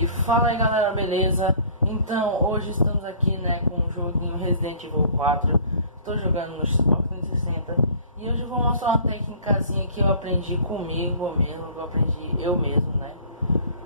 E fala aí galera, beleza? Então, hoje estamos aqui né, com o joguinho Resident Evil 4 Estou jogando no Xbox 360 E hoje eu vou mostrar uma técnicazinha que eu aprendi comigo mesmo Eu aprendi eu mesmo, né?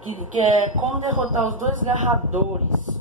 Que, que é como derrotar os dois garradores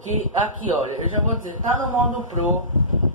Que aqui, olha, eu já vou dizer, tá no modo Pro.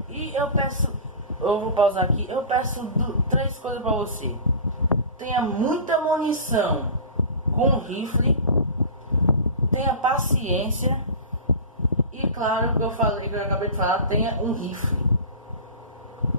E eu peço, eu vou pausar aqui Eu peço do, três coisas pra você. Tenha muita munição com rifle, tenha paciência e claro que eu falei que eu acabei de falar, tenha um rifle.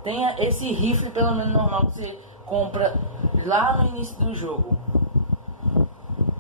Tenha esse rifle pelo menos normal que você compra lá no início do jogo.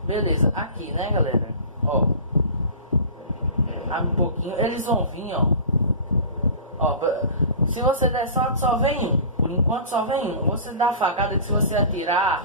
Beleza, aqui né galera? Ó. Um pouquinho. Eles vão vir, ó. Ó, se você der sorte só vem um. Por enquanto só vem um. Você dá facada que se você atirar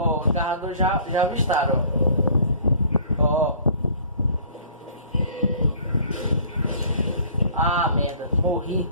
Ó, os carradores já, já avistaram. Ó. Ah, merda. Morri.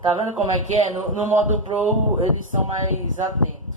Tá vendo como é que é? No, no modo Pro eles são mais atentos.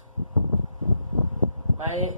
Mas...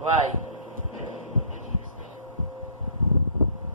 Vai.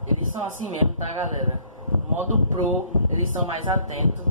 Eles são assim mesmo, tá, galera? No modo Pro eles são mais atentos.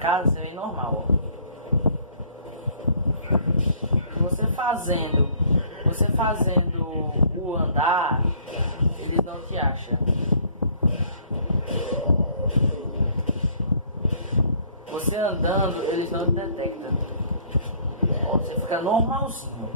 Você vem normal, ó. Você fazendo, você fazendo o andar, eles não te acham. Você andando, eles não te detectam. Você fica normalzinho.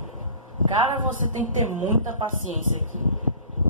Cara, você tem que ter muita paciência aqui.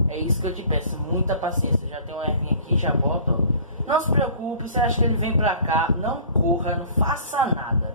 É isso que eu te peço, muita paciência. Já tem um ervinho aqui, já bota, ó. Não se preocupe, você acha que ele vem pra cá, não corra, não faça nada.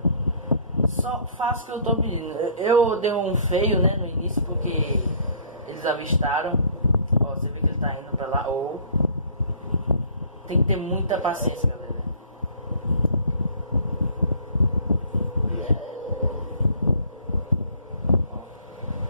Só faça o que eu tô pedindo. Eu dei um feio, né, no início, porque eles avistaram. Ó, você vê que ele tá indo pra lá. Ou tem que ter muita paciência, galera.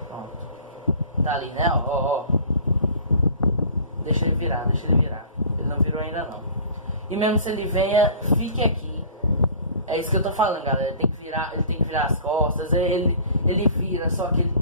Pronto. Tá ali, né? Ó, ó, ó. Deixa ele virar, deixa ele virar. Ele não virou ainda não. E mesmo se ele venha, fique aqui. É isso que eu tô falando, galera. Tem que virar, ele tem que virar as costas. Ele, ele vira, só que ele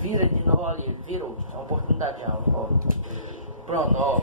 vira de novo ali. Ele virou. É uma oportunidade alta, ó. Pronto, ó.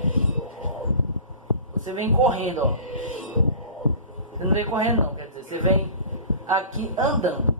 Você vem correndo, ó. Você não vem correndo não, quer dizer, você vem aqui andando.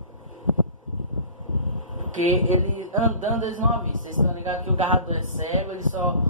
Porque ele andando eles não avisam. Vocês estão ligados que o garrador é cego, ele só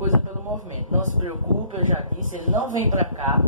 coisa pelo movimento. Não se preocupe, eu já disse, ele não vem pra cá.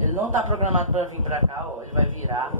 Ele não tá programado para vir pra cá, ó, ele vai virar.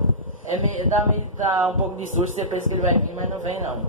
É meio, dá, meio, dá um pouco de susto, você pensa que ele vai vir, mas não vem não.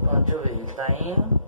Pronto, deixa eu ver, ele tá indo.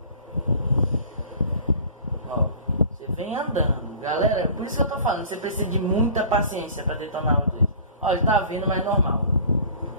Ó, você vem andando. Galera, por isso que eu tô falando, você precisa de muita paciência para detonar o dedo. Ó, ele tá vindo, mas normal.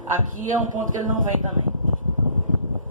Aqui é um ponto que ele não vem também.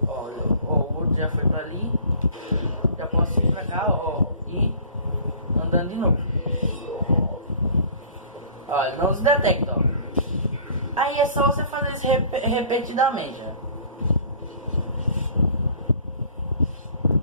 Ó, ó o outro já foi para ali já posso ir pra cá, ó, e andando de novo. Olha, não se detecta, ó. Aí é só você fazer isso rep repetidamente, ó.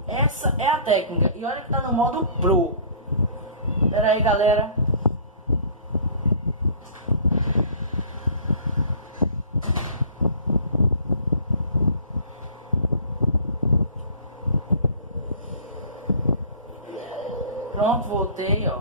Essa é a técnica. E olha que tá no modo Pro. Pera aí, galera. Pronto, voltei, ó.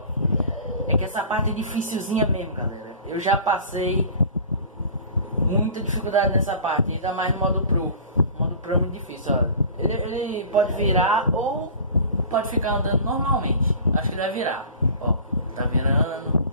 É que essa parte é dificilzinha mesmo, galera. Eu já passei muita dificuldade nessa parte, ainda mais no modo Pro. O modo Pro é muito difícil, ó. Ele, ele pode virar ou pode ficar andando normalmente. Acho que ele vai virar. Ó, tá virando.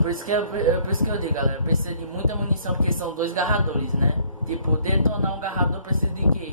Por isso que eu, por isso que eu digo, galera, precisa de muita munição, porque são dois garradores, né? Tipo, detonar um garrador precisa de quê?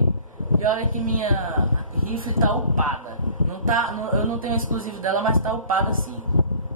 E olha que minha rifle tá upada. Não tá, não, eu não tenho exclusivo dela, mas tá upada sim.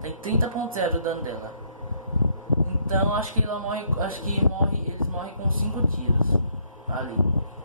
Tem 30.0 o dano dela. Então acho que ela morre, acho que morre, eles morrem com 5 tiros. Ali.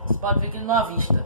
Você pode ver que ele não avista.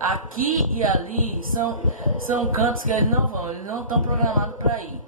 Aqui e ali são, são cantos que eles não vão, eles não estão programados para ir.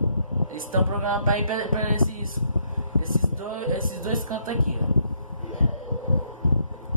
Eles estão programados para ir para esses, esses, dois, esses dois cantos aqui. Ó.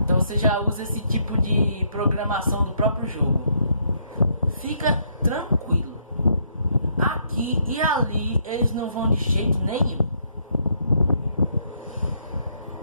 Então você já usa esse tipo de programação do próprio jogo fica tranquilo. aqui e ali eles não vão de jeito nenhum.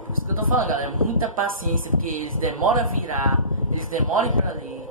Por isso que eu tô falando, galera. Muita paciência, porque eles demoram a virar, eles demoram para ali.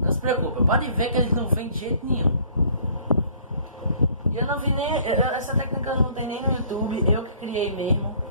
Não se preocupe, pode ver que eles não vêm de jeito nenhum. Eu não vi nem. Essa técnica não tem nem no YouTube, eu que criei mesmo.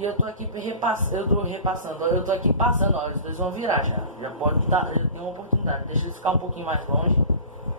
E eu tô aqui repassando, eu tô repassando, eu tô aqui passando, ó, eles vão virar já. Já pode estar, tá, já tem uma oportunidade. Deixa eles ficar um pouquinho mais longe.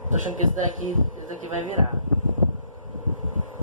Tô achando que esse daqui, esse daqui vai virar.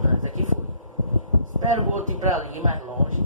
Não, esse daqui foi. Espero o outro ir pra ali, mais longe.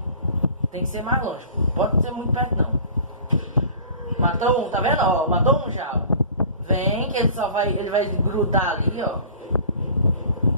Tem que ser mais longe. Pode ser muito perto não. Matou um, tá vendo? Ó, matou um já. Vem que ele só vai, ele vai grudar ali, ó.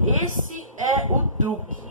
Esse é o truque.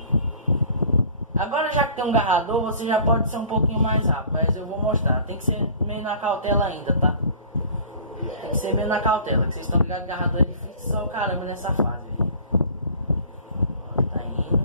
Agora já que tem um garrador, você já pode ser um pouquinho mais rápido, mas eu vou mostrar. Tem que ser meio na cautela ainda, tá? Tem que ser meio na cautela, que vocês estão ligados garrador é difícil só o caramba nessa fase. Tá indo.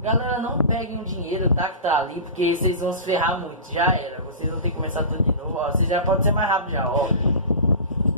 Galera, não peguem o dinheiro, tá? Que tá ali, porque vocês vão se ferrar muito. Já era. Vocês vão ter que começar tudo de novo. Ó, vocês já podem ser mais rápido já, ó.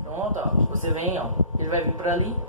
Pronto, ó. Você vem, ó. Ele vai vir por ali.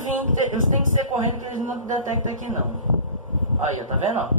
Vir, eles tem que ser correndo que eles não detectam aqui não. Aí, ó, tá vendo, ó?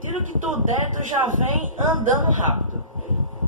Tiro que tu der, tu já vem andando rápido.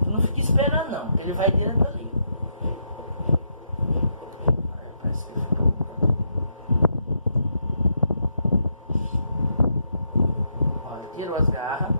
Não fica esperando não, ele vai direto ali. Olha, tirou as garras.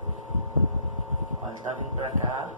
Olha, tá vindo pra cá.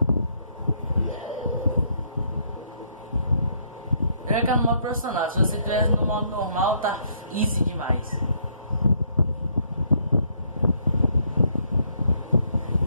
Primeiro que é no modo profissional, se você estiver no modo normal, tá easy demais.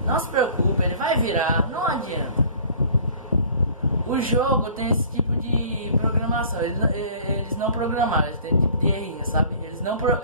Não se preocupe, ele vai virar, não adianta. O jogo tem esse tipo de programação, eles, eles não programaram, eles têm tipo de errinho, sabe? Eles não, pro,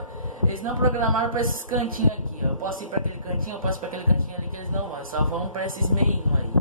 eles não programaram para esses cantinhos aqui, ó. Eu posso ir para aquele cantinho, eu posso ir para aquele cantinho ali que eles não vão, só vão para esses meinhos aí.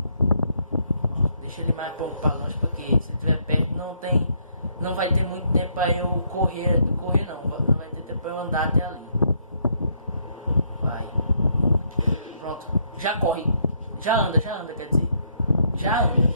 Deixa ele mais para longe, porque se estiver perto não tem não vai ter muito tempo para eu correr, correr não, não vai ter tempo para eu andar até ali. Vai. Pronto, já corre, já anda, já anda, quer dizer, já anda.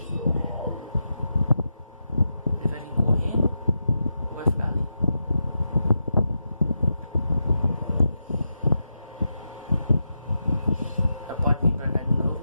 Ele vai vir correndo ou vai ficar ali? Já pode vir pra cá de novo.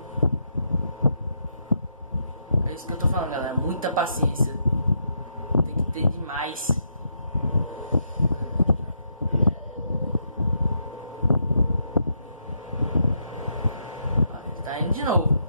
É isso que eu tô falando, galera, muita paciência demais. Tá indo de novo.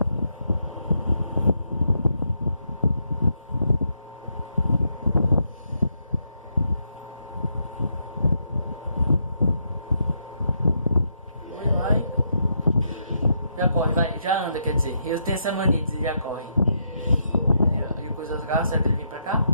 Já corre, vai, já anda, quer dizer. Eu tenho essa mania de já corre. E, e garras, será que ele vem pra cá?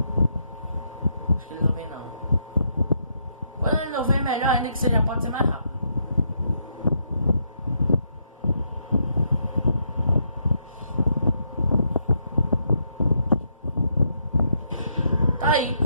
Melhor ainda que já pode ser mais rápido. Tá aí.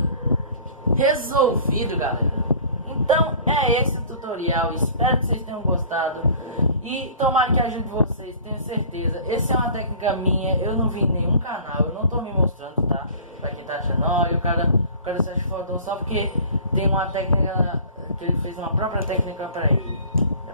Resolvido, galera. Então é esse o tutorial. Espero que vocês tenham gostado. E tomara que ajude vocês, tenho certeza. Essa é uma técnica minha, eu não vi nenhum canal, eu não tô me mostrando, tá? Pra quem tá achando, olha, o cara, o cara se acha fodão só porque tem uma técnica que ele fez uma própria técnica para ele.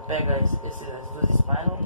Pega esses dois spinal.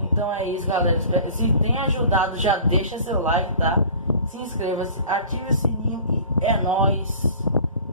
Então é isso, galera. Se tem ajudado, já deixa seu like, tá? Se inscreva, ative o sininho é nóis.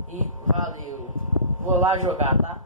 E valeu. Vou lá jogar, tá?